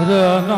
ਰੇ ਨਾ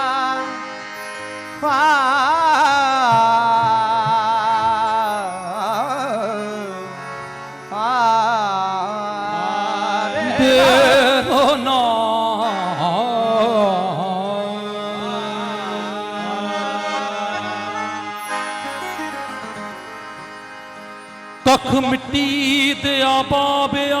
ਮਿੱਟੀ ਬਾਬਿਆ,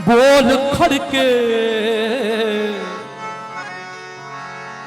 ਬੋਲ ਖੜਕੇ।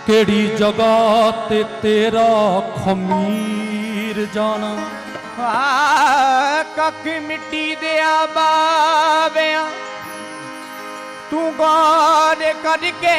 ਕਿਹੜੀ ਜਗ੍ਹਾ ਤੇ ਤੇਰਾ ਖਮੀਰ ਜਾਣਾ? ਕੱਖ ਮਿੱਟੀ ਦੇ ਆ ਬਾਵਿਆਂ ਤੂੰ ਗੌਰ ਕਰਕੇ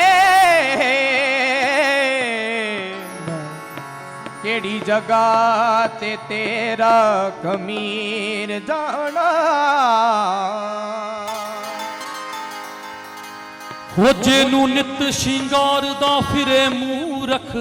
ਕਿਹੜੀ ਜਗ੍ਹਾ ਤੇ ਤੇਰਾ ਕਮੀਰ ਜਾਣਾ? ਹੋ ਨੂੰ ਨਿਤ ਸ਼ਿੰਗਾਰ ਦਾ ਫਿਰੇ ਮੂੰਹ ਰਖ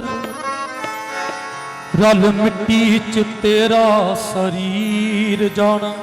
ਰਲ ਮਿੱਟੀ ਚ ਤੇਰਾ ਸਰੀਰ ਜਾਣਾ।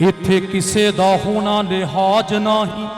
ਇੱਥੇ ਕਿਸੇ ਦਾ ਹੋਣਾ ਲਿਹਾਜ਼ ਨਹੀਂ।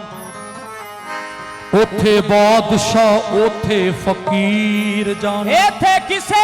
ਉਥੇ ਬਾਦਸ਼ਾਹ, ਉਥੇ ਫਕੀਰ ਜਾਣਾ। ਇੱਥੇ ਕਿਸੇ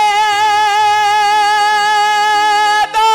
ਦਾ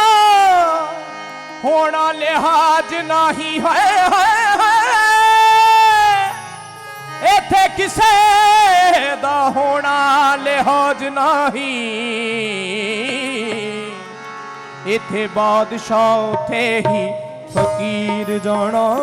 ਹੋਣਾ ਲਿਹਾਜ਼ ਨਹੀਂ। ਹਾਏ ਹਾਏ ਹਾਏ। ਇੱਥੇ ਕਿਸੇ ਦਾ ਹੋਣਾ ਲਿਹਾਜ਼ ਨਹੀਂ। ਇੱਥੇ ਬਾਦਸ਼ਾਹ, ਉਥੇ ਹੀ ਫਕੀਰ ਜਾਣਾ।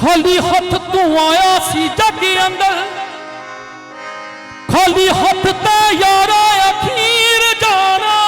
ਖਾਲੀ ਹੱਥ ਤੂੰ ਆਇਆ ਸੀ ਜੱਗ ਅੰਦਰ। ਖਾਲੀ ਹੱਥ ਤੇ ਯਾਰਾ ਅਖੀਰ ਜਾਣਾ।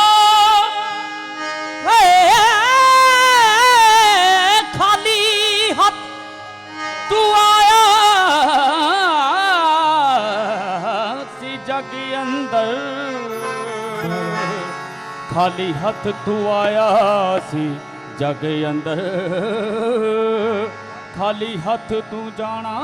ਏ, ਖਾਲੀ ਹੱਥ ਤੂੰ ਆਇਆ ਸੀ ਜਗ ਅੰਦਰ। ਖਾਲੀ ਹੱਥ ਤੂੰ ਆਇਆ ਸੀ ਜਗ ਅੰਦਰ। ਖਾਲੀ ਹੱਥ ਤੂੰ ਜਾਣਾ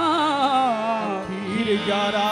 ਖੀਰ ਯਾਰਾ।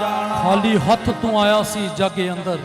ਜਾਣਾ। ਖਾਲੀ ਹੱਥ ਤੂੰ ਆਇਆ ਸੀ ਜੱਗ ਅੰਦਰ।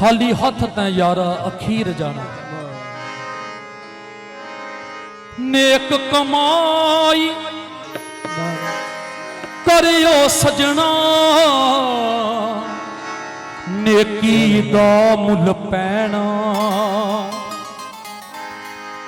ਖਾਲੀ ਹੱਥ ਤੈਂ ਯਾਰਾ ਅਖੀਰ ਜਾਣਾ। ਨੇਕ ਕਮਾਈ ਕਰਿਓ ਸਜਣਾ। ਨੇਕੀ ਦਾ ਮੁੱਲ ਪੈਣਾ।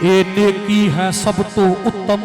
ਇਹ ਨੇਕੀ ਹੈ ਸਭ ਤੋਂ ਉੱਤਮ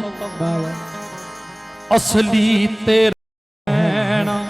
ਅਸਲੀ ਤੇਰਾ ਰਹਿਣਾ।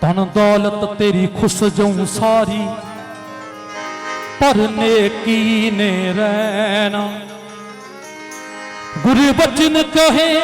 ਧਨ ਦੌਲਤ ਤੇਰੀ ਖੁਸ ਜਉ ਸਾਰੀ। ਪਰ ਨੇਕੀ ਨੇ ਰਹਿਣਾ। ਗੁਰੂ ਬਚਨ ਕਹੇ,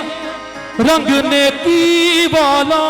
ਰੰਗ ਨੇਕੀ ਵਾਲਾ।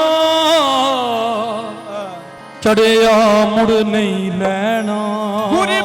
ਚੜਿਆ ਮੁੜ ਨਹੀਂ ਲੈਣਾ। ਗੁਰ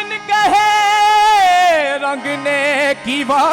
ਗੁਰ ਕਹੇ, ਰੰਗ ਨੇ ਕੀ ਵਾਲਾ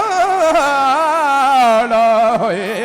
ਹੋਏ?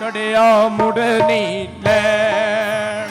ਚੜਿਆ ਮੁੜ ਨਹੀਂ ਲੈਣ।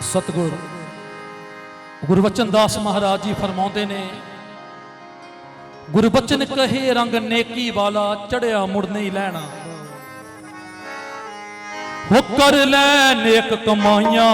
ਸਤਗੁਰ ਗੁਰਬਚਨ ਦਾਸ ਮਹਾਰਾਜ ਜੀ ਫਰਮਾਉਂਦੇ ਨੇ ਗੁਰਬਚਨ ਕਹੇ, ਰੰਗ ਨੇਕੀ ਵਾਲਾ, ਚੜਿਆ ਮੁੜ ਨਹੀਂ ਲੈਣਾ। ਹੋ ਕਰ ਲੈ ਨੇਕ ਕਮਾਈਆਂ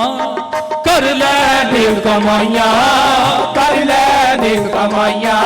ਕਰ ਲੈ ਨੇਕ ਕਮਾਈਆਂ ਕਰ ਲੈ ਨੇਕ ਕਮਾਈਆਂ।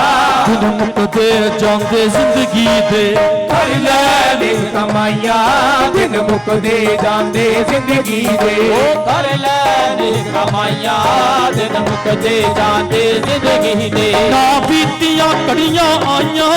ਜਦ ਮੁਕਦੇ ਜਾਂਦੇ ਜ਼ਿੰਦਗੀ ਦੇ। ਕਰ ਲੈ ਨੇਕ ਕਮਾਈਆਂ ਦਿਨ ਮੁਕਦੇ ਜਾਂਦੇ ਜ਼ਿੰਦਗੀ ਦੇ। ਕਰ ਲੈ ਨੇਕ ਕਮਾਈਆਂ ਦਿਨ ਮੁਕਦੇ ਜਾਂਦੇ ਜ਼ਿੰਦਗੀ ਦੇ। ਨਾ ਬੀਤੀਆਂ ਕੜੀਆਂ ਆਈਆਂ।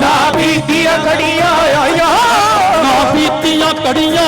ਨਾ ਬੀਤੀਆਂ ਘੜੀਆਂ ਆਈਆਂ। ਨਾ ਬੀਤੀਆਂ ਕੜੀਆਂ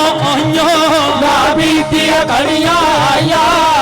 ਬੀਤੀਆਂ ਘੜੀਆਂ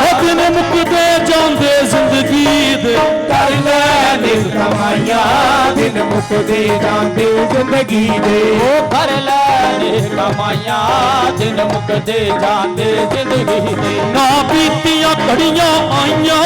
ਉਹ ਦਿਨ ਮੁਕਦੇ ਜਾਂਦੇ ਜ਼ਿੰਦਗੀ ਦੇ। ਕਰ ਲੈ ਨੇਕ ਕਮਾਈਆਂ ਦਿਨ ਮੁਕਦੇ ਜਾਂਦੇ ਜ਼ਿੰਦਗੀ ਦੇ। ਉਹ ਕਰ ਲੈ ਨੇ ਕਮਾਈਆਂ ਦਿਨ ਮੁਕਦੇ ਜਾਂਦੇ ਜ਼ਿੰਦਗੀ ਦੇ। ਨਾ ਬੀਤੀਆਂ ਘੜੀਆਂ ਆਈਆਂ।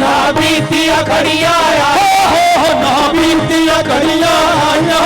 ਨਾ ਬੀਤੀਆਂ ਘੜੀਆਂ ਆ ਹੋ ਨਾ ਬੀਤੀਆਂ ਘੜੀਆਂ ਆਈਆਂ।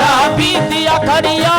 ਨਾ ਬੀਤੀਆਂ ਘੜੀਆਂ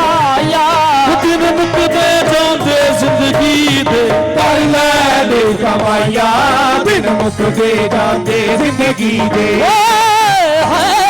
ਲੈ ਨੇ ਕਮਾਈਆਂ ਦਿਨ ਮੁਕਦੇ ਜਾਂਦੇ ਜ਼ਿੰਦਗੀ ਦੇ ਓਏ ਹਾਏ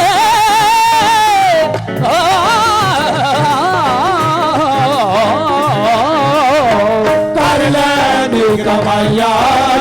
ਕਰ ਲੈ ਨੇ ਕਮਾਈਆਂ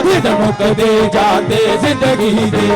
ਦਿਨ ਮੁਕਦੇ ਜਾਂਦੇ ਜ਼ਿੰਦਗੀ ਦੇ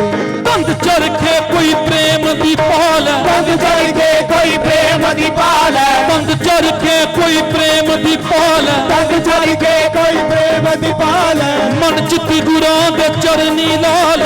ਤੰਦ ਚਰਖੇ ਕੋਈ ਪ੍ਰੇਮ ਦੀ ਪਾਲ ਬੰਦ ਚੜ ਕੇ ਕੋਈ ਪ੍ਰੇਮ ਦੀ ਪਾਲ ਹੈ। ਤੰਦ ਚਰਖੇ ਕੋਈ ਪ੍ਰੇਮ ਦੀ ਪਾਲ ਬੰਦ ਚੜ ਕੇ ਕੋਈ ਪ੍ਰੇਮ ਦੀ ਪਾਲ ਮਨ ਚਿੱਤੀ ਗੁਰਾਂ ਦੇ ਚਰਨੀ ਲਾਲ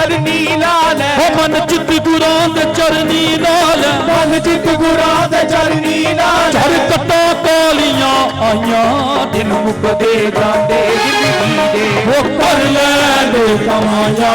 ਚਰਨੀ ਲਾਲ ਹੋ। ਮਨ ਚਿੱਤੀ ਗੁਰਾਂ ਦੇ ਚਰਨੀ ਲਾਲ ਮਨ ਚਿਤ ਗੁਰਾਂ ਦੇ ਚਰਨੀ ਲਾਲ ਚਰ ਕਟਾ ਕਾਲੀਆਂ ਆਈਆਂ। ਦਿਨ ਮੁਕਦੇ ਜਾਂਦੇ ਜ਼ਿੰਦਗੀ ਦੇ ਉਹ ਕਰ ਲੈ ਦੇ ਕਮਾਇਆ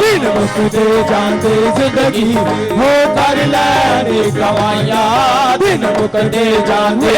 ਦਿਨ ਮੁਕਦੇ ਜਾਂਦੇ ਜ਼ਿੰਦਗੀ। ਹੋ ਕਰ ਲੈ ਦੇ ਕਮਾਇਆ ਦਿਨ ਮੁਕਦੇ ਜਾਂਦੇ।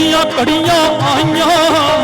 ਬੀਤੀਆਂ ਘੜੀਆਂ ਆਈਆਂ।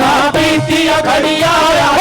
ਨਾ ਬੀਤੀਆਂ ਘੜੀਆਂ ਆ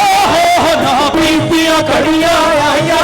ਹੋ ਨਾ ਬੀਤੀਆਂ ਘੜੀਆਂ ਆਈਆਂ।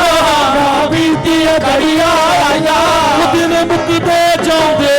ਨਾ ਬੀਤੀਆਂ ਘੜੀਆਂ ਆਈਆਂ। ਦਿਨ ਮੁਕਦੇ ਜਾਂਦੇ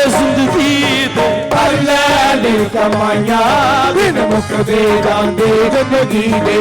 ਕਮਾਈਆਂ ਦਿਨ ਮੁਕਦੇ ਜਾਂਦੇ ਜ਼ਿੰਦਗੀ ਦੇ।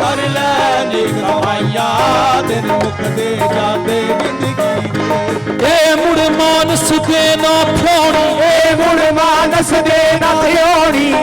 ਕਰ ਲੈ ਨੇ ਕਮਾਈਆਂ ਦਿਨ ਮੁਕਦੇ ਜਾਂਦੇ ਜ਼ਿੰਦਗੀ ਦੇ। ਇਹ ਮੁੜ ਮਾਨਸ ਦੇ ਨਾ ਥੋਣੀ ਏ ਮੁੜ ਮਾਨਸ ਦੇ ਨਾ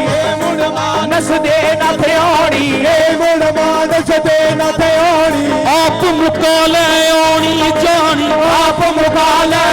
ਏ ਮੁੜ ਮਾਨਸ ਦੇ ਨਾ ਥਿਉਣੀ ਏ ਮੁੜ ਮਾਨਸ ਦੇ ਨਾ ਥਿਉਣੀ ਆਪ ਮੁਕਾ ਲੈ ਆਉਣੀ ਜਾਣੀ। ਆਪ ਮੁਕਾ ਲੈ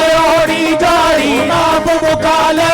ਜਾਣੀ। ਆਪ ਮੁਕਾ ਲੈ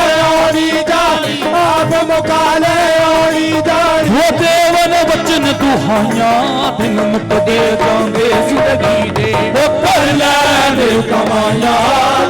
ਆਪ ਮੁਕਾ ਲੈ ਓੜੀ ਜਾਣੀ ਉਹ ਦੇਵਨ ਵਚਨ ਦੁਹਾਈਆਂ ਦਿਨ ਮੁਕਦੇ ਜਾਂਦੇ ਜ਼ਿੰਦਗੀ ਦੇ। ਉਹ ਕਰ ਲੈ ਦੇ ਕਮਾਇਆ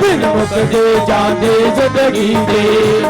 ਦਿਨ ਮੁਕਦੇ ਜਾਂਦੇ ਜ਼ਿੰਦਗੀ ਦੇ।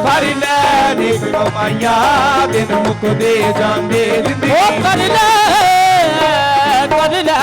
ਕਰ ਲੈ ਨੇ ਕਮਾਇਆ ਦਿਨ ਮੁਕਦੇ ਜਾਂਦੇ ਜ਼ਿੰਦਗੀ ਉਹ ਕਰ ਲੈ ਕਰ ਲੈ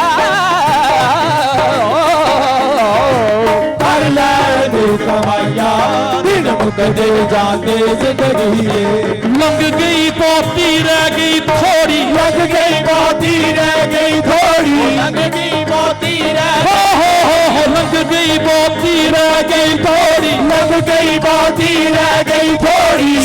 ਕਰ ਲੈ ਕਮਾਇਆ ਦਿਨ ਮੁਕਦੇ ਜਾਂਦੇ ਜ਼ਿੰਦਗੀ ਦੇ ਲੰਘ ਗਈ ਬਾਤੀ ਰਹਿ ਗਈ ਥੋੜੀ ਲੱਗ ਗਈ ਬਾਤੀ ਰਹਿ ਗਈ ਥੋੜੀ ਲੱਗ ਗਈ ਬਾਤੀ ਰਹਿ ਹੋ ਹੋ ਹੋ ਹੋ। ਲੰਘ ਗਈ ਬਾਤੀ ਰਹਿ ਗਈ ਥੋੜੀ ਲੱਗ ਗਈ ਬਾਤੀ ਰਹਿ ਗਈ ਥੋੜੀ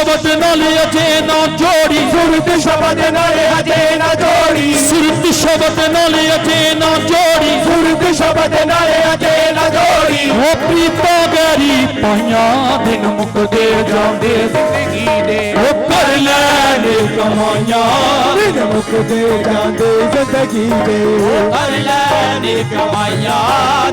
ਸ਼ਬਦ ਨਾਲ ਅਜੇ ਨਾ ਜੋੜੀ। ਸੁਰਤ ਸ਼ਬਦ ਨਾਲ ਹਜੇ ਨਾ ਜੋੜੀ। ਸਿਰਤ ਸ਼ਬਦ ਨਾਲ ਅਜੇ ਨਾ ਜੋੜੀ। ਸੁਰਤ ਸ਼ਬਦ ਨਾਲ ਹਜੇ ਨਾ ਜੋੜੀ। ਉਹ ਪ੍ਰੀਤਾ ਗੈਰੀ ਪਾਈਆਂ ਦਿਨ ਮੁਕਦੇ ਜਾਂਦੇ ਜ਼ਿੰਦਗੀ ਦੇ। ਉਹ ਕਰ ਲੈ ਨੇ ਕਮਾਈਆਂ ਦਿਨ ਮੁਕਦੇ ਜਾਂਦੇ ਜ਼ਿੰਦਗੀ ਦੇ। ਕਰ ਲੈ ਨੇ ਕਮਾਈਆਂ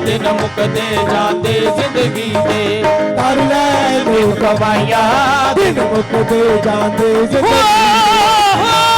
ਦਿਨ ਮੁਕਦੇ ਜਾਂਦੇ ਜ਼ਿੰਦਗੀ ਦੇ। ਕਰ ਲੈ ਨੇ ਕਮਾਈਆਂ ਦਿਨ ਮੁਕਦੇ ਜਾਂਦੇ ਜ਼ਿੰਦਗੀ ਦੇ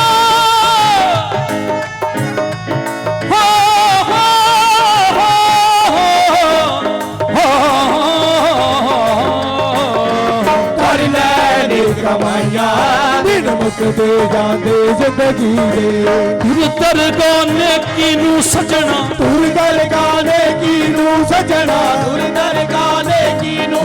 ਕਰ ਲੈ ਨੇ ਕਮਾਈਆਂ ਦਿਨ ਮੁਕਦੇ ਜਾਂਦੇ ਜ਼ਿੰਦਗੀ ਦੇ। ਗੁਰਦਰ ਗਾਨੇ ਕੀਨੂੰ ਸਜਣਾ? ਤੁਰ ਗਲ ਗਾਣੇ ਕੀ ਨੂੰ ਸਜਣਾ? ਤੁਰ ਗਲ ਗਾਣੇ ਕੀ ਨੂੰ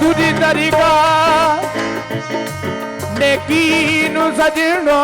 ਤੁਰ ਦਰਿਗਾ ਨੇਕੀ ਨੂੰ ਸਜਣਾ?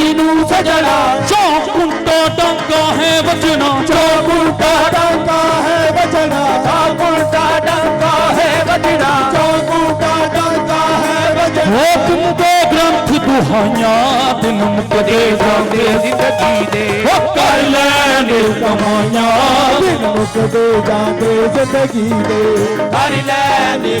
ਸਜਣਾ। ਚੌਕੁੰਟਾ ਡੰਗਾ ਹੈ ਵਜਣਾ। ਚੌਕੁੰਟਾ ਡੰਕਾ ਹੈ ਵਜਣਾ। ਚੌਕੁੰਟਾ ਡੰਕਾ ਹੈ ਵਜਣਾ। ਚੌਕੁੰਟਾ ਡੰਕਾ ਹੈ ਵਜਣਾ। ਹੁਕਮ ਦੇ ਗ੍ਰੰਥ ਦੁਹਾਈਆਂ ਦਿਨ ਮੁਕਦੇ ਜਾਂਦੇ ਜ਼ਿੰਦਗੀ ਦੇ। ਉਹ ਕਰ ਲੈਣੇ ਕਮਾਈਆਂ ਦਿਨ ਮੁਕਦੇ ਜਾਂਦੇ ਜ਼ਿੰਦਗੀ ਦੇ। ਕਰ ਲੈ ਨੇ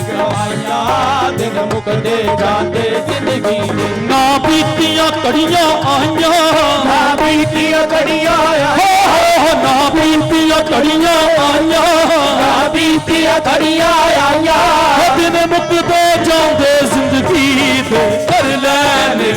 ਕਮਾਈਆਂ ਦਿਨ ਮੁਕਦੇ ਜਾਂਦੇ ਜ਼ਿੰਦਗੀ ਦੇ। ਨਾ ਬੀਤੀਆਂ ਘੜੀਆਂ ਆਈਆਂ। ਨਾ ਬੀਤੀਆਂ ਘੜੀਆਂ ਆ ਨਾ ਬੀਤੀਆਂ ਕੜੀਆਂ ਆਈਆਂ। ਨਾ ਬੀਤੀਆਂ ਘੜੀਆਂ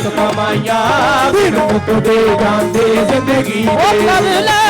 ਆਈਆਂ ਕਮਾਈਆਂ ਦਿਨ ਮੁੱਕਦੇ ਜਾਂਦੇ ਜ਼ਿੰਦਗੀ ਦੇ। ਕਰ ਲੈ।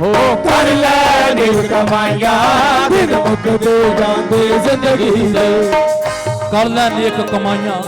ਹੋ। ਕਰ ਲੈ ਨਿਵ ਕਮਾਈਆਂ ਦਿਨ ਮੁੱਕਦੇ ਜਾਂਦੇ ਜ਼ਿੰਦਗੀ ਦੇ। ਕਰ ਲੈ ਨੇਕ ਕਮਾਈਆਂ।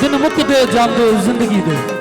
ਦਿਨ ਮੁੱਕਦੇ ਜਾਂਦੇ ਜ਼ਿੰਦਗੀ ਦੇ।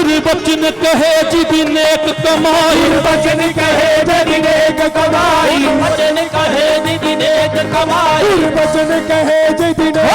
ਗੁਰੂ ਬਚਨ ਕਹੇ ਜੀ ਦੀ ਨੇਕ ਕਮਾਈ ਬਚਨ ਕਹੇ ਜਦੀ ਨੇਕ ਕਮਾਈ ਬਚਨ ਕਹੇ ਜੀ ਦੀ ਨੇਕ ਕਮਾਈ ਬਚਨ ਕਹੇ ਜਦੀ ਨੇਕ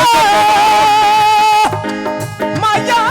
ਮਾਇਆ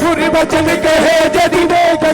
ਗੁਰ ਬਚਨ ਕਹੇ ਜਦੀ ਨੇਕ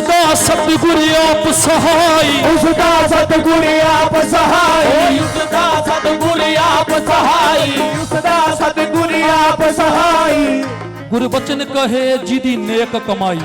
ਦਾ ਸਤਿਗੁਰ ਆਪ ਸਹਾਈ। ਉਸ ਦਾ ਸਤਿਗੁਰ ਆਪ ਸਹਾਈ। ਉਸ ਦਾ ਸਤਿਗੁਰ ਆਪ ਸਹਾਈ। ਉਸ ਦਾ ਸਤਿਗੁਰ ਆਪ ਸਹਾਈ। ਗੁਰਬਚਨ ਕਹੇ ਜਿਹਦੀ ਨੇਕ ਕਮਾਈ।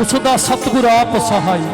ਉਸ ਦਾ ਸਤਿਗੁਰ ਆਪ ਸਹਾਈ।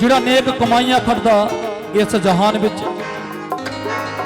ਜਿਹੜਾ ਨੇਕ ਕਮਾਈਆਂ ਖੜਦਾ ਇਸ ਜਹਾਨ ਵਿੱਚ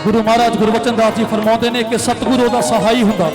ਗੁਰੂ ਮਹਾਰਾਜ ਗੁਰਬਚਨ ਦਾਸ ਜੀ ਫਰਮਾਉਂਦੇ ਨੇ ਕਿ ਸਤਿਗੁਰ ਉਹਦਾ ਸਹਾਈ ਹੁੰਦਾ।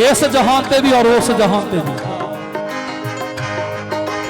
ਇਸ ਜਹਾਨ ਤੇ ਵੀ ਔਰ ਉਸ ਜਹਾਨ ਤੇ ਵੀ।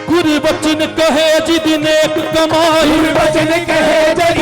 ਗੁਰਬਚਨ ਕਹੇ ਜਿਹਦੀ ਨੇਕ ਕਮਾਈ। ਗੁਰ ਕਹੇ ਜਦੀ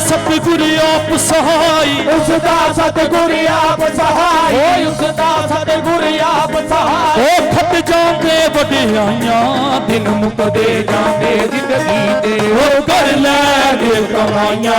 ਸਤਿਗੁਰ ਆਪ ਸਹਾਈ। ਉਸ ਦਾ ਸਤਿਗੁਰ ਆਪ ਸਹਾਈ। ਓਏ ਉਸ ਦਾ ਸਤਿਗੁਰ ਆਪ ਸਹਾਈ। ਓ ਖੱਟ ਜਾਂਦੇ ਵਡਿਆਈਆਂ ਦਿਨ ਮੁਕਦੇ ਜਾਂਦੇ ਜ਼ਿੰਦਗੀ ਦੇ ਉਹ ਕਰ ਲੈ ਦੇ ਕਮਾਈਆਂ।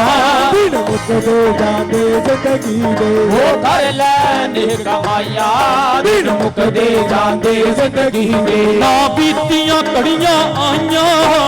ਦਿਨ ਮੁਕਦੇ ਜਾਂਦੇ ਜ਼ਿੰਦਗੀ ਦੇ ਉਹ ਕਰ ਲੈ ਨੇ ਕਮਾਈਆਂ। ਦਿਨ ਮੁਕਦੇ ਜਾਂਦੇ ਜ਼ਿੰਦਗੀ ਦੇ ਨਾ ਬੀਤੀਆਂ ਘੜੀਆਂ ਆਈਆਂ।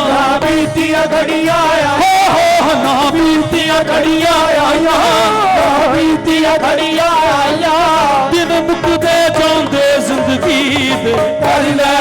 ਨਾ ਬੀਤੀਆਂ ਘੜੀਆਂ ਆ ਹੋ ਹੋ ਨਾ ਬੀਤੀਆਂ ਘੜੀਆਂ ਆਈਆਂ, ਨਾ ਬੀਤੀਆਂ ਘੜੀਆਂ ਆਈਆਂ। ਦਿਨ ਮੁੱਕਦੇ ਜਾਂਦੇ ਜ਼ਿੰਦਗੀ ਦੇ, ਕਰ ਲੈ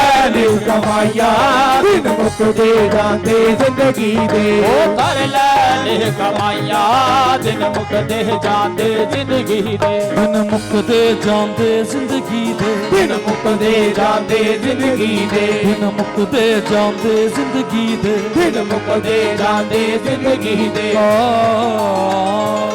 ਕਮਾਈਆਂ ਦਿਨ ਮੁਕਦੇ ਜਾਂਦੇ ਜ਼ਿੰਦਗੀ ਦੇ। ਉਹ ਕਰ ਲੈ ਨੇ ਕਮਾਈਆਂ ਦਿਨ ਮੁੱਕਦੇ ਜਾਂਦੇ ਜ਼ਿੰਦਗੀ ਦੇ। ਦਿਨ ਮੁੱਕਦੇ ਜਾਂਦੇ ਜ਼ਿੰਦਗੀ ਦੇ। ਦਿਨ ਮੁਕਦੇ ਜਾਂਦੇ ਜ਼ਿੰਦਗੀ ਦੇ। ਦਿਨ ਮੁੱਕਦੇ ਜਾਂਦੇ ਜ਼ਿੰਦਗੀ ਦੇ। ਦਿਨ ਮੁਕਦੇ ਜਾਂਦੇ ਜ਼ਿੰਦਗੀ ਦੇ। ਆ